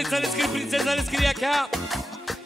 Царица ли скри, принцеса ли скри, яка?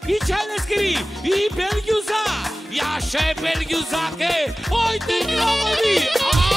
И чай ли скри, и белгюза. Яше белгюзаке. Ойте, громади!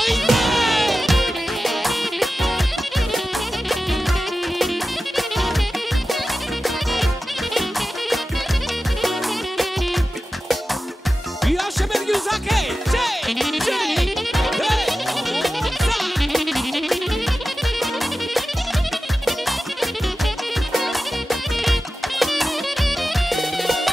Ойте!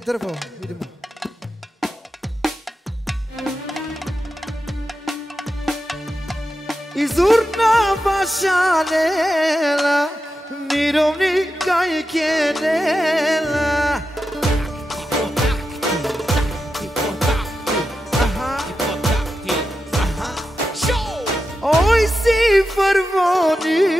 Drvo,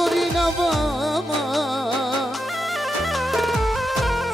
Borina va ma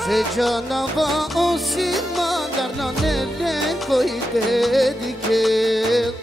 Se canava o sima Darna nelle koite dikel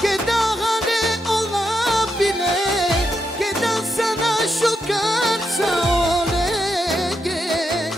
Che dahane olabilir Che da sana şu karsa olege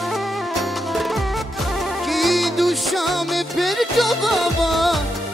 Ki duşame per baba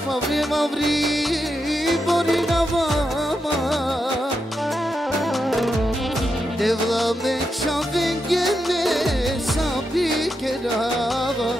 Mavri mavri me çavin gene sabi kerava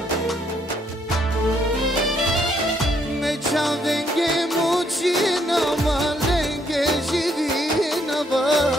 Me çavenge mucina malenge jirina va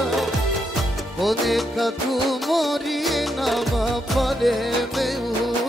One ka tu morina va pare me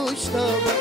ushtava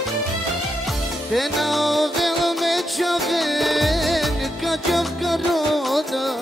Te na ovel me çaven ka çav karoda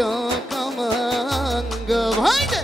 Çav kamanga Haydi!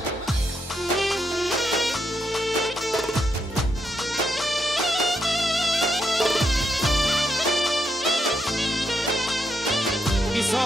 Iso.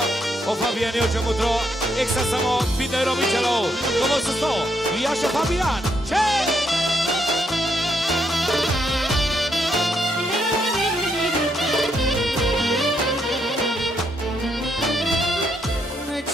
O Fabianie oča mutro. Ek sa samo pinde robi čelo. Komo sa sto. Ja ša Fabian.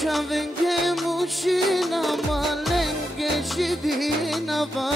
Çavenge mucina malenge jirina va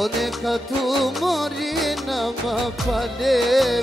One ka tu morina va pale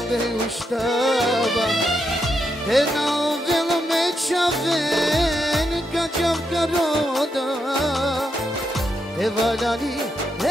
me ushtava E na velo me çaven ka çav karoda. E valani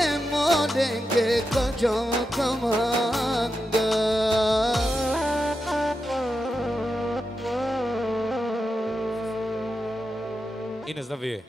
e molenge ka çav kamanga Ines da vie.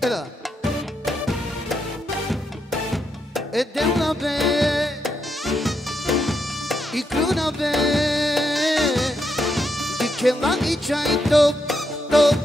Era. E deuna be I kruna be Di kelan i čaj top, top,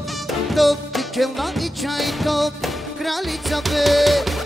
top Di kelan i čaj top Kraljica be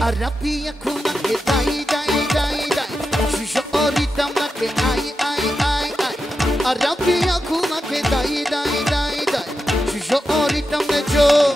عربية كنا داي داي داي داي شو أريد ما كأي أي أي أي عربية كنا داي داي داي داي شو أريد ما جو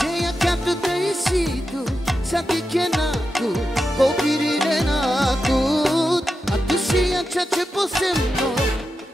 شو يا daí تيسيدو sabe que é nato, copirire nato A tu si ancha ce posemo,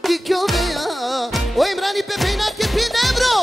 di che ovea O imbrani pepe in arte pidebro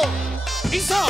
Isa,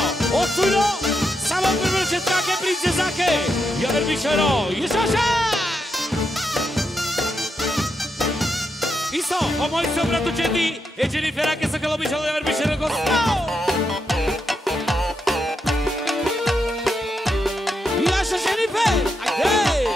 osuno, osuno Samo wywrócę takie prince Zakę! Jarel Miszero! Jeszcze Isso, o maior sombra do Jedi e Jennifer, que essa calombe já leva Michel Gostão. E acha Jennifer? Aê!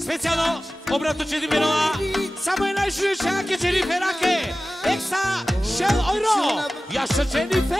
Specialno obrad do minoa. Miroa. Samo je najširša, ki je Jennifer, ki je eksa. Michelle Euro, Jascha Jennifer.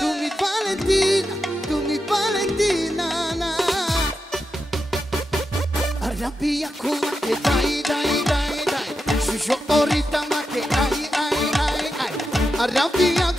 Du mit Valentina, du mit Valentina, na. Arrabbia Cuba che dai, dai, dai, dai. Su sciocco rita ma che ai, ai, ai, ai. Arrabbia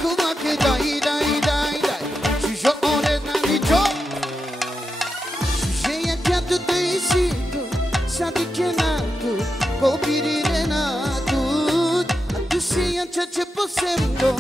possiamo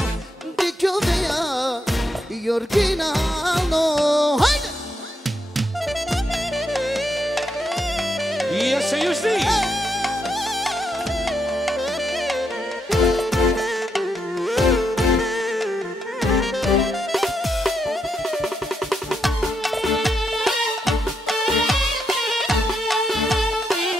Di chiovea Yorkina no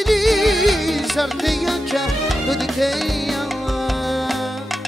Sargı dili Sarteya ka Dodikeia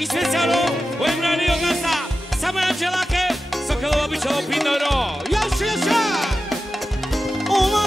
I specijalno u Emranio Gasa, samo je Anđelake, sa kada običalo Pindoro. Još, još, Ona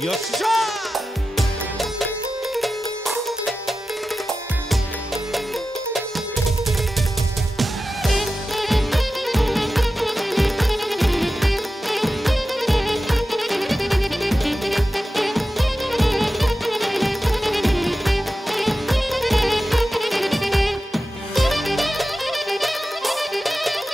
よっしゃ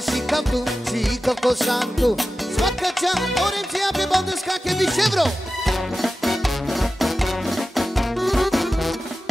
Ore si cavtu, si cavco santu Svakaća, orem si abe baldeska kedi ševro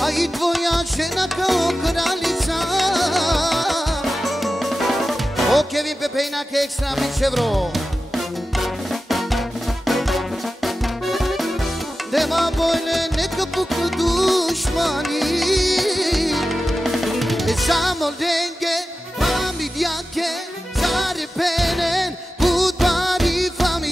A о tvoja žena ке kraljica O Kevin Pepejnak ekstra mi ševro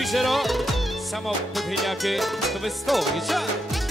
pisze, no, samo pychyniakie, to wy stoicie. Tak.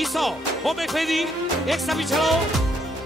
Iso, Bobby Fedi, Eksa Biçero,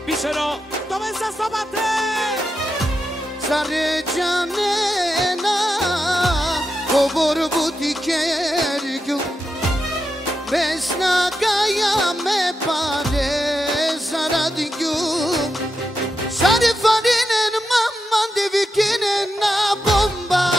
Biçero, Domensa Sobate! Sarı canına Kobor bu diker gül. Besna gaya me pare Sarad gül. Sarı farinin mamman divikinin na bomba.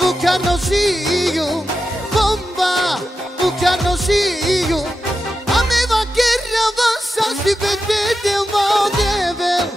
Bu karnosiyum Bomba bu karnosiyum Časti pet vedela odjevel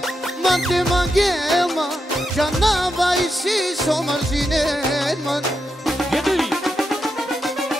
Man te magela Canava i si somar zinen man Yedi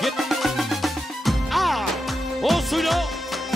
Yedi O. Suylo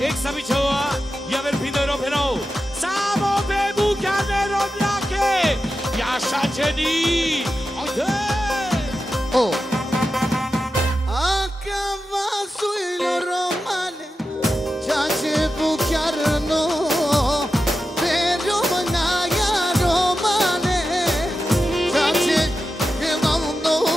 Ek sabi çava Yaver pidero pero Samo be bu kanero blake Yaşa çeni. Oh.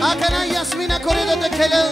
Akana Yasmina Corredo de Kelel,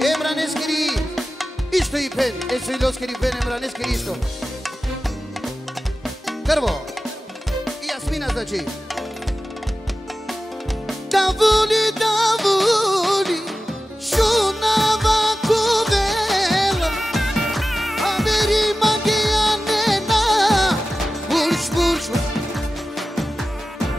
Emran Eskiri, Isto i пен, Esilos Kiripen, Emran Eskiristo. Drvo, Yasmina znači. Da voli, da voli.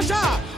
向上。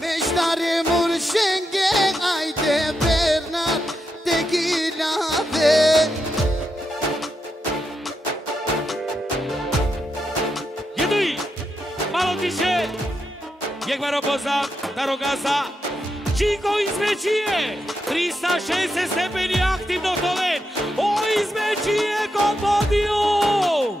Izmečije, 360 stepeni aktivno toven, o izmečije ko podijum!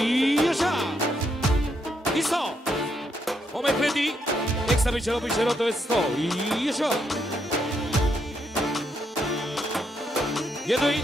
Ješa! Isto! Ome pedi, ekstra bičelo bičelo to je sto, Ješa! Jeduj,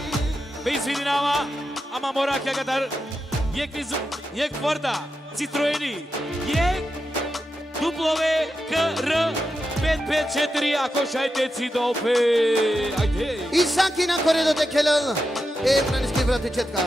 bez vidinama, ama morak ja gadar, jek vizu, jek Forda, Citroeni, jek duplove KR 554 ако шајтеци до пе. Ајде. И саки на коредо те келел. Е, франски брати четка.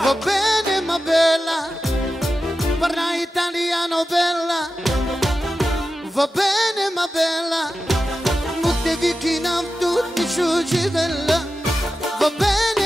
Va парна италијано бела. Во italiano bella, va bene ma bella, mutte vicina tutti giù bella, va bene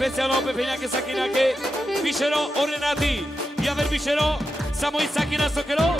specijalno Pepenjake Sakinake, Bišero o Renati, Javer Bišero, samo i Sakina Sokero,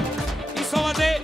i Sovate,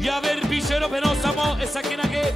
Javer Bišero, pero samo e Sakinake,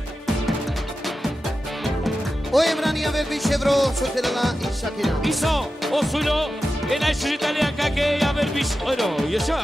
O Emrani aver bir şevro sotela isakina. Iso, Osuno, e najširi Italijanka ke Javer Bišero, ješa.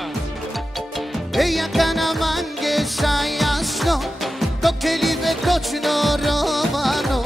Eja kana mange sa jasno To che li ve točno romano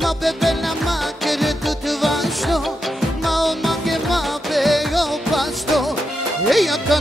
Ma be bella ma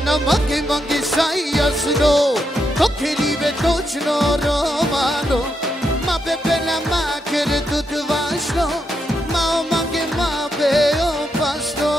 جانم مگه مگه سیاسنو تو کلیب تو چنو رومانو ما la بلا ما کرد تو ma ما مگه ما به او پاستو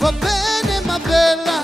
Va bene ma bella,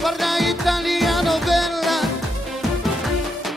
guarda italiano bella,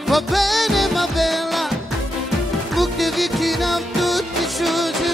va bene ma bella, buchi vicino a tutti su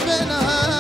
bella.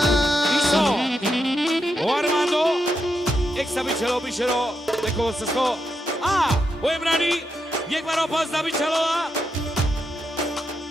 bi čelo, bi čelo, neko se sko. A, bojem rani, jek varo pas da bi čelo, a.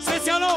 Specijalno,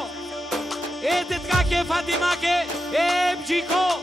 e tetkake, fatimake, e bđiko.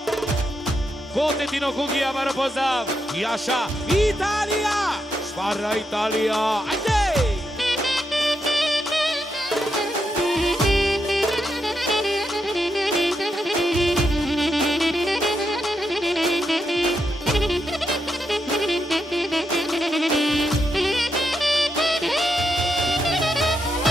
Kotetino kugija, varo pozdrav, Jaša, Italija, Švara Italija, ajde!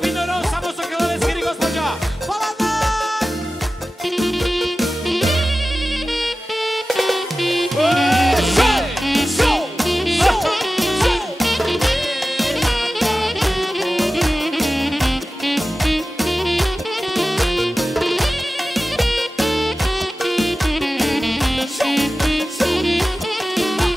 Pino Pinorosa, mozo.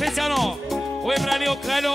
specijalno u Ebrani okrenu.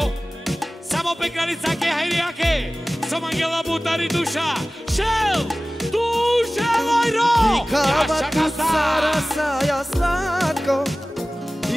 Samo peklaricake, hajrijake, som angela butari duša. Šel! Duše lojro! I kava tu sarasa ja slatko,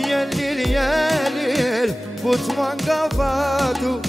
jelil, jelil, put vam ga vadu.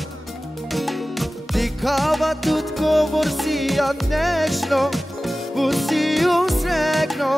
Ti kava tut govor si ja nečno, put si usrekno,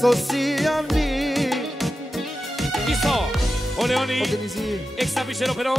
so si ja mi. Isto! Ole oni, ekstra bišero pero,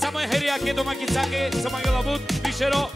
samo je herija kje doma kisake, samo je labut, bišero,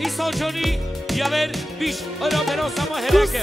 isto oni, javer, bišero pero, samo je herake.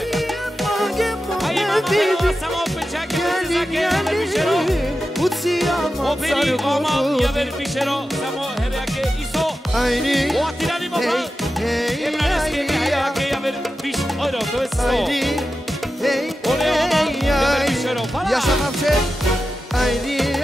A imamo pero, samo pečake, kisake, javer, bišero, operi, oma, javer, bišero, samo herake, isto, o atiranimo pa, Emranes kje herake, javer, bišero, to je sto. Ole oma, javer, bišero, fala. Ja sam vam čet, ajdi,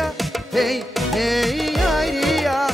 Hei, hei, airia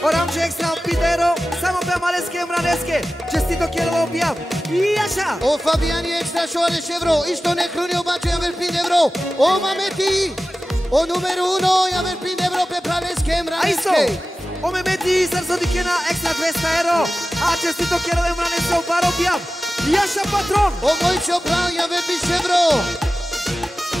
Oram ce extrampidero Salut pe Malesche, Mranesche Gestito chielo obiam. Iașa O Fabian e extra șoare și vreo. Isto ne crunio bacio aver pinde vreo. O mameti O numero uno e aver pinde vreo Pe Pralesche, Mranesche O memeti, sarso di chena extra questa ero A gestito chielo de Mranesche O paro obiam Iașa patron. O voi ce obrau e aver pinde vreo.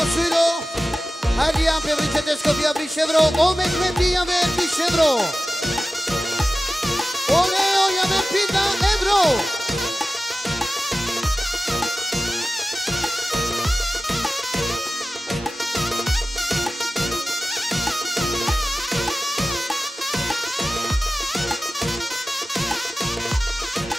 osuro Harian pe vrice te skopia bishevro Omet me dia me bishevro Oleo ya me pita ebro.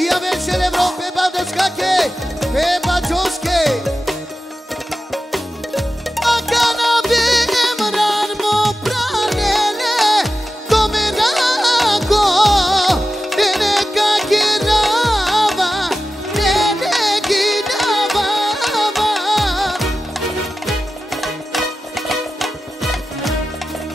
E a vez celebrou o pebal descaquei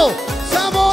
Claro,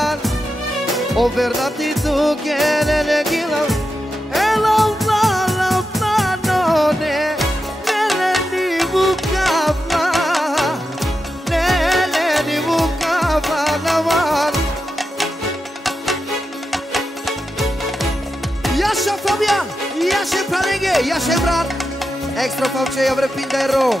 maestro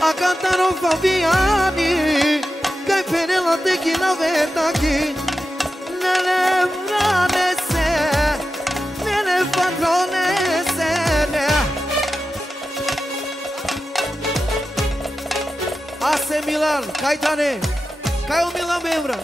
A cantaram Fabiani, cai perela tem que na verdade. Ne lembra se ne ne patronese, ne. AC Caetane, Caio Milan membra.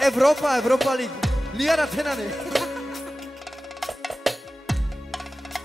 Europa, Europa League. Liara Tenane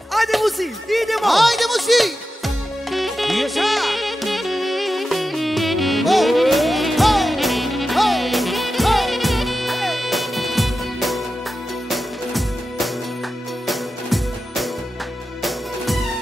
Haide Musi, idemo Haide Musi! Yaşa! Ho! Ho! Ho! Ho!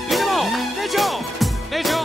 Idemo! Neđo! Neđo!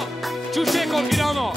Čušeko, Milano!